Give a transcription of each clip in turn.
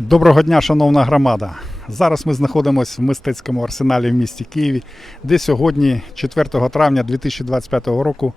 Доброго дня, шановна громада. Зараз ми знаходимося в мистецькому арсеналі в місті Києві, де сьогодні, 4 травня 2025 року,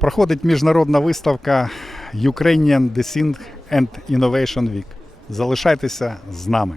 проходить міжнародна виставка Ukrainian Design and Innovation Week. Залишайтеся з нами.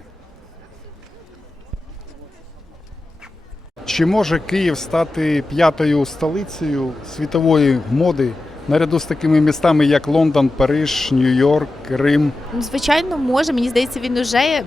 Чи може Київ стати п'ятою столицею світової моди наряду з такими містами, як Лондон, Париж, Нью-Йорк, Рим? Ну, Звичайно, може. Мені здається, він уже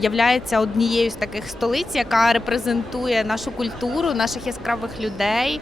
являється однією з таких столиць, яка репрезентує нашу культуру, наших яскравих людей.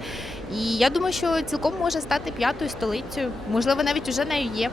І я думаю, що цілком може стати п'ятою столицею. Можливо, навіть уже нею є.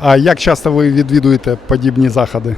А як часто ви відвідуєте подібні заходи?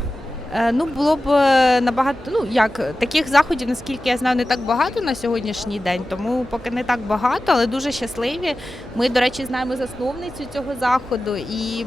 Е, Ну, було б е, набагато, ну як таких заходів, наскільки я знаю, не так багато на сьогоднішній день, тому поки не так багато, але дуже щасливі. Ми, до речі, знаємо засновницю цього заходу і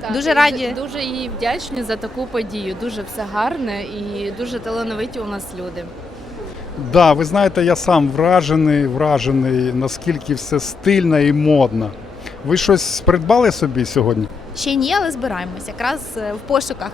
Так, Дуже і раді. Дуже їй вдячні за таку подію. Дуже все гарне і дуже талановиті у нас люди. Да, ви знаєте, я сам вражений, вражений, наскільки все стильно і модно. Ви щось придбали собі сьогодні? ще ні, але збираємось якраз е, в пошуках.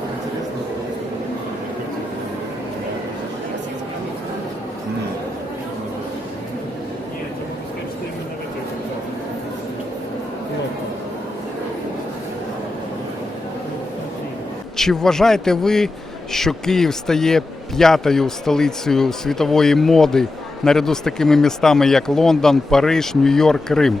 Чи вважаєте ви, що Київ стає п'ятою столицею світової моди наряду з такими містами, як Лондон, Париж, Нью-Йорк, Рим?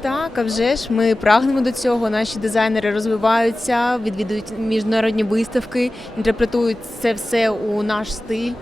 Так, а вже ж ми прагнемо до цього. Наші дизайнери розвиваються, відвідують міжнародні виставки, інтерпретують це все у наш стиль,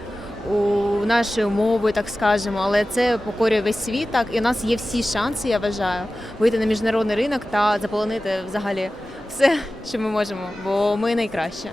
у наші умови, так скажемо. Але це покорює весь світ. Так і у нас є всі шанси, я вважаю, вийти на міжнародний ринок та заполонити взагалі все, що ми можемо, бо ми найкраще.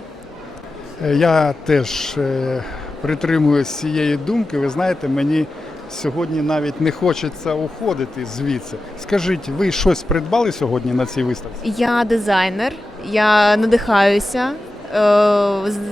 Я теж е, притримуюсь цієї думки. Ви знаєте, мені сьогодні навіть не хочеться уходити звідси. Скажіть, ви щось придбали сьогодні на цій виставці? Я дизайнер, я надихаюся,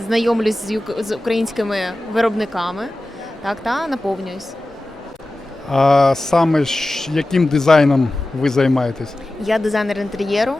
знайомлюсь з українськими виробниками. Так, та наповнююсь. А саме яким дизайном ви займаєтесь? Я дизайнер інтер'єру,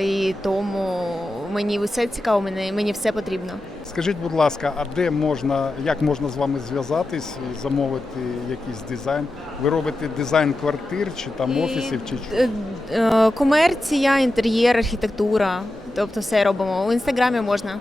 і тому мені все цікаво, мені, мені все потрібно. Скажіть, будь ласка, а де можна, як можна з вами зв'язатись і замовити якийсь дизайн? Ви робите дизайн квартир чи там офісів, чи? Е, е, Комерція, інтер'єр, архітектура. Тобто все робимо. У інстаграмі можна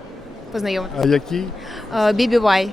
познайомитися. А який? Е, BBY.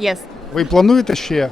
Yes. Ви плануєте ще е,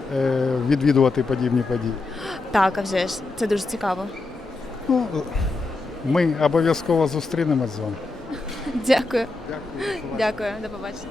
відвідувати подібні події? Так, а вже ж це дуже цікаво. Ну, ми обов'язково зустрінемось з вами. Дякую. Дякую. Дякую, до побачення.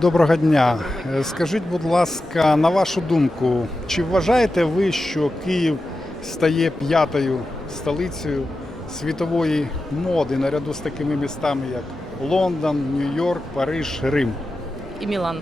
Доброго дня. Е, Скажіть, будь ласка, на вашу думку, чи вважаєте ви, що Київ стає п'ятою столицею світової моди наряду з такими містами, як Лондон, Нью-Йорк, Париж, Рим? і Мілан.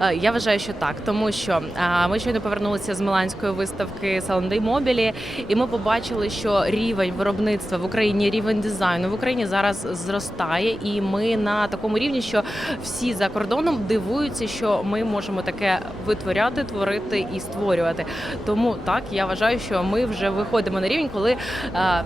Е, Я вважаю, що так, тому що е, ми щойно повернулися з міланської виставки Salon Мобілі, і ми побачили, що рівень виробництва в Україні, рівень дизайну в Україні зараз зростає, і ми на такому рівні, що всі за кордоном дивуються, що ми можемо таке витворяти, творити і створювати. Тому так я вважаю, що ми вже виходимо на рівень, коли е,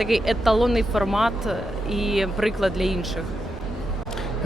такий еталонний формат і приклад для інших.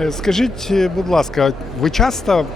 Е, Скажіть, е, будь ласка, ви часто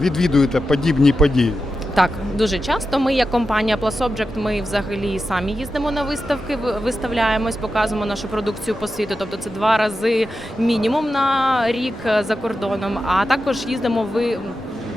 відвідуєте подібні події? Так, дуже часто. Ми, як компанія Plus Object, ми взагалі самі їздимо на виставки, ви- виставляємось, показуємо нашу продукцію по світу. Тобто це два рази мінімум на рік е, за кордоном. А також їздимо, ви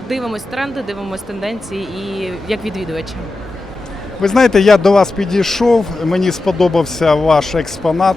дивимось тренди, дивимось тенденції і як відвідувачі. Ви знаєте, я до вас підійшов, мені сподобався ваш експонат.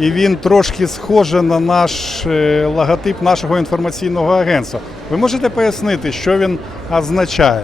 і він трошки схожий на наш е, логотип нашого інформаційного агентства. Ви можете пояснити, що він означає?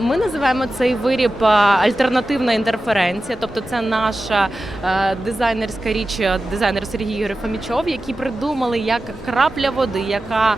Ми називаємо цей виріб альтернативна інтерференція, тобто це наша е, дизайнерська річ, е, дизайнер Сергій Юрій Фомічов, які придумали як крапля води, яка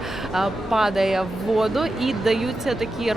падає в воду, і даються такі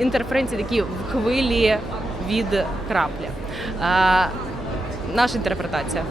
інтерференції, такі в хвилі від краплі. Е, Наша інтерпретація.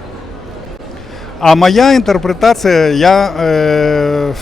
А моя інтерпретація, я е,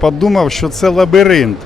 подумав, що це лабіринт.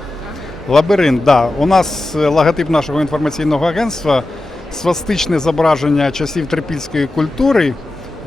Лабіринт, да. У нас е, логотип нашого інформаційного агентства свастичне зображення часів трипільської культури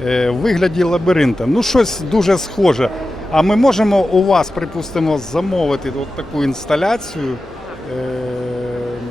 е, в вигляді лабіринта. Ну, щось дуже схоже. А ми можемо у вас, припустимо, замовити от таку інсталяцію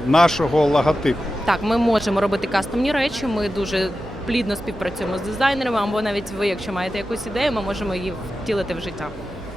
нашого логотипу. Так, ми можемо робити кастомні речі. Ми дуже плідно співпрацюємо з дизайнерами, або навіть ви, якщо маєте якусь ідею, ми можемо її втілити в життя.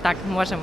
Так, можемо.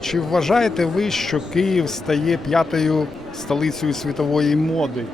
Чи вважаєте ви, що Київ стає п'ятою столицею світової моди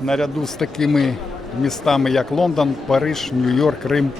наряду з такими містами, як Лондон, Париж, Нью-Йорк, Рим?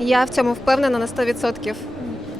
Я в цьому впевнена на 100%.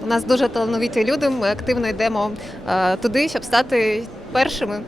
У нас дуже талановиті люди. Ми активно йдемо е, туди, щоб стати першими.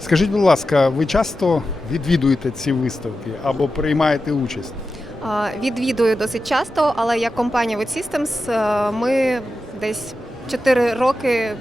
Скажіть, будь ласка, ви часто відвідуєте ці виставки або приймаєте участь? Відвідую досить часто, але як компанія Wood Systems е, ми десь 4 роки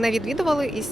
не відвідували, і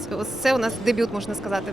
це у нас дебют, можна сказати,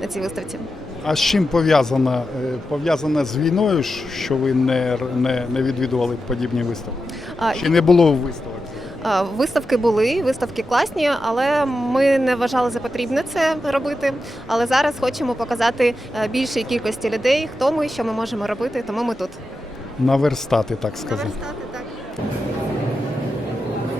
на цій виставці. А з чим пов'язано? Е, Пов'язано з війною, що ви не, не, не відвідували подібні виставки? А, Чи не було виставок? Виставки були, виставки класні, але ми не вважали за потрібне це робити. Але зараз хочемо показати е, більшій кількості людей, хто ми, що ми можемо робити, тому ми тут. Наверстати, так сказати. Наверстати, так.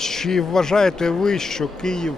Чи вважаєте ви, що Київ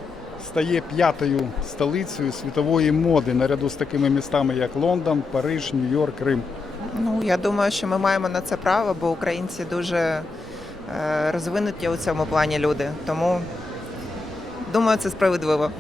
стає п'ятою столицею світової моди наряду з такими містами, як Лондон, Париж, Нью-Йорк, Рим? Ну, я думаю, що ми маємо на це право, бо українці дуже е, розвинуті у цьому плані люди. Тому думаю, це справедливо.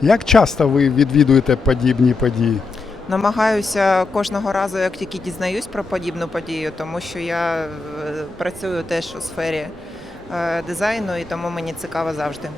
Як часто ви відвідуєте подібні події? Намагаюся кожного разу, як тільки дізнаюсь про подібну подію, тому що я е, працюю теж у сфері дизайну, і тому мені цікаво завжди.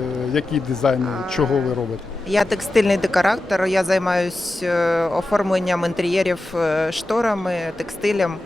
Е, Які дизайни, чого ви робите? Я текстильний декоратор, я займаюся оформленням інтер'єрів е, шторами, текстилем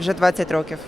вже 20 років.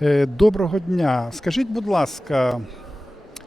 Доброго дня. Скажіть, будь ласка,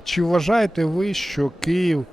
чи вважаєте ви, що Київ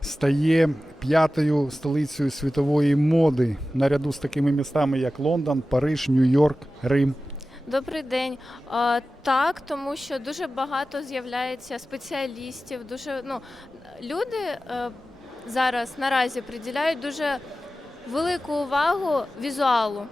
стає п'ятою столицею світової моди наряду з такими містами, як Лондон, Париж, Нью-Йорк, Рим? Добрий день. Так, тому що дуже багато з'являється спеціалістів. Дуже ну люди е, зараз наразі приділяють дуже велику увагу візуалу.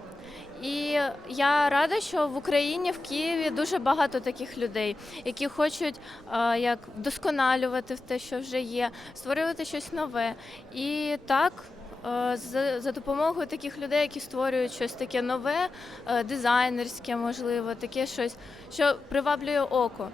І я рада, що в Україні, в Києві дуже багато таких людей, які хочуть е, як вдосконалювати те, що вже є, створювати щось нове. І так, е, за, за допомогою таких людей, які створюють щось таке нове, е, дизайнерське, можливо, таке щось, що приваблює око.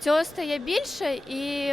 Цього стає більше, і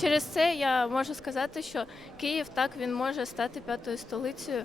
через це я можу сказати, що Київ так він може стати п'ятою столицею.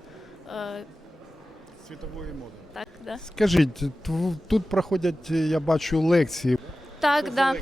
Світової моди. Так, да. Скажіть, тв- тут проходять, е, я бачу, лекції. Так, да.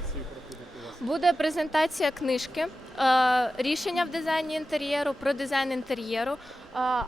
Буде презентація книжки е, рішення в дизайні інтер'єру про дизайн інтер'єру. Е,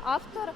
автор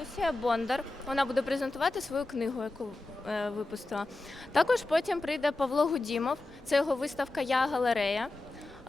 Люсія Бондар. Вона буде презентувати свою книгу, яку е, випустила. Також потім прийде Павло Гудімов. Це його виставка Я галерея.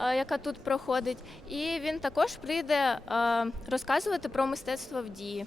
е, Яка тут проходить, і він також прийде е, розказувати про мистецтво в дії,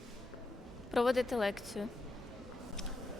проводити лекцію.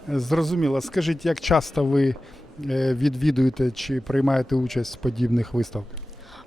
Зрозуміло. Скажіть, як часто ви е, відвідуєте чи приймаєте участь в подібних виставках?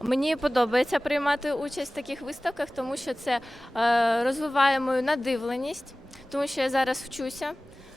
Мені подобається приймати участь в таких виставках, тому що це е, розвиває мою надивленість, тому що я зараз вчуся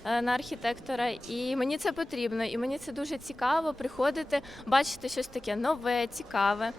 е, на архітектора, і мені це потрібно, і мені це дуже цікаво приходити, бачити щось таке нове, цікаве.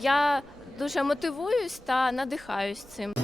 Я дуже мотивуюсь та надихаюсь цим.